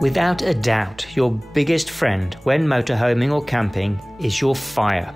Without a doubt, your biggest friend when motorhoming or camping is your fire.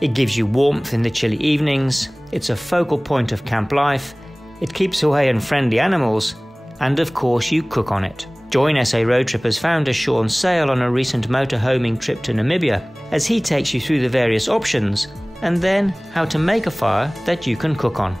It gives you warmth in the chilly evenings, it's a focal point of camp life, it keeps away unfriendly animals, and of course, you cook on it. Join SA Roadtrippers founder Shaun Sale on a recent motorhoming trip to Namibia as he takes you through the various options and then how to make a fire that you can cook on.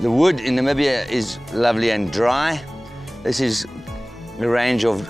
The wood in Namibia is lovely and dry. This is a range of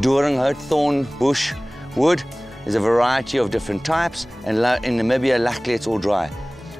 doringhout thorn bush wood. There's a variety of different types and in Namibia luckily it's all dry.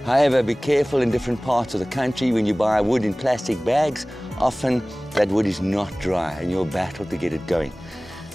However, be careful in different parts of the country when you buy wood in plastic bags. Often that wood is not dry and you'll battle to get it going.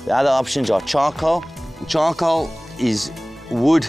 The other options are charcoal. Charcoal is wood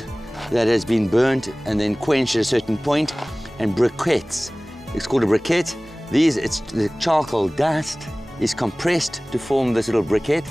that has been burnt and then quenched at a certain point and briquettes. It's called a briquette. These, it's the charcoal dust is compressed to form this little briquette.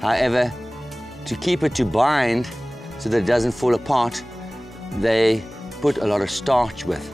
However, to keep it to bind so that it doesn't fall apart, they put a lot of starch with.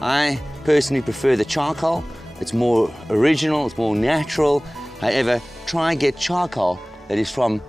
I personally prefer the charcoal. It's more original, it's more natural. However, try and get charcoal that is from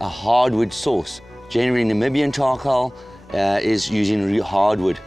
a hardwood source. Generally, Namibian charcoal uh, is using hardwood.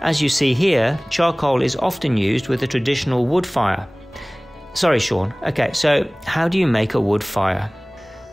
As you see here, charcoal is often used with a traditional wood fire. Sorry, Shaun. Okay, so how do you make a wood fire?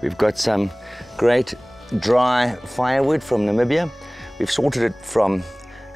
We've got some great dry firewood from Namibia. We've sorted it from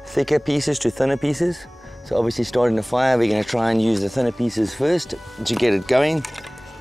thicker pieces to thinner pieces. So obviously starting the fire, we're gonna try and use the thinner pieces first to get it going.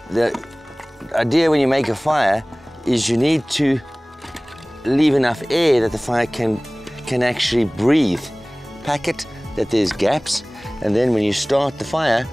The idea when you make a fire is you need to leave enough air that the fire can, can actually breathe. Pack it that there's gaps, and then when you start the fire,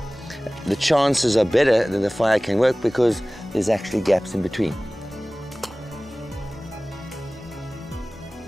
the chances are better that the fire can work because there's actually gaps in between.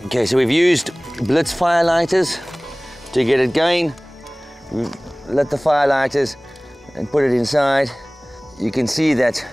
Okay, so we've used Blitz fire lighters to get it going. Let the fire lighters and put it inside. You can see that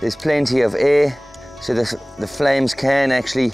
there's plenty of air so the, the flames can actually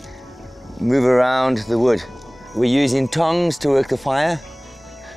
move around the wood. We're using tongs to work the fire.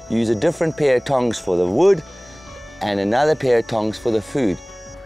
Use a different pair of tongs for the wood and another pair of tongs for the food.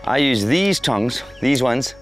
I use these tongs, these ones,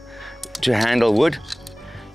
to handle wood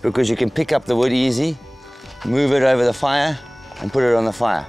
because you can pick up the wood easy, move it over the fire and put it on the fire.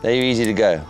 They're easy to go.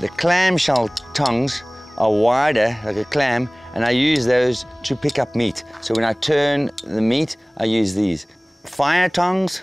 The clamshell tongs are wider, like a clam, and I use those to pick up meat. So when I turn the meat, I use these. Fire tongs,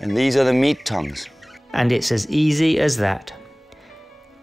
and these are the meat tongs. And it's as easy as that.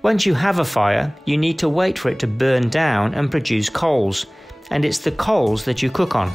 Once you have a fire, you need to wait for it to burn down and produce coals, and it's the coals that you cook on.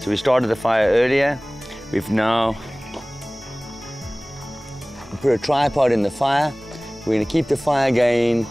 So we started the fire earlier. We've now put a tripod in the fire. We're going to keep the fire going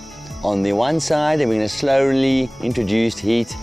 on the one side and we're going to slowly introduce heat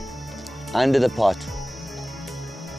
under the pot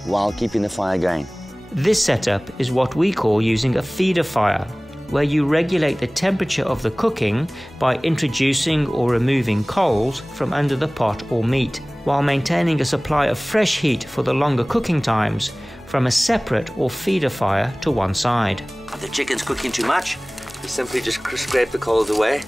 while keeping the fire going. This setup is what we call using a feeder fire, where you regulate the temperature of the cooking by introducing or removing coals from under the pot or meat, while maintaining a supply of fresh heat for the longer cooking times from a separate or feeder fire to one side. If the chicken's cooking too much, you simply just scrape the coals away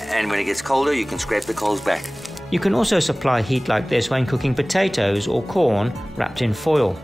and when it gets colder you can scrape the coals back. You can also supply heat like this when cooking potatoes or corn wrapped in foil.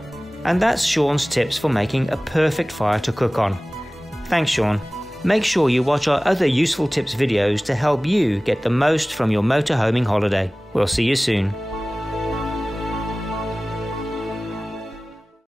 And that's Shaun's tips for making a perfect fire to cook on. Thanks Shaun. Make sure you watch our other useful tips videos to help you get the most from your motorhoming holiday. We'll see you soon.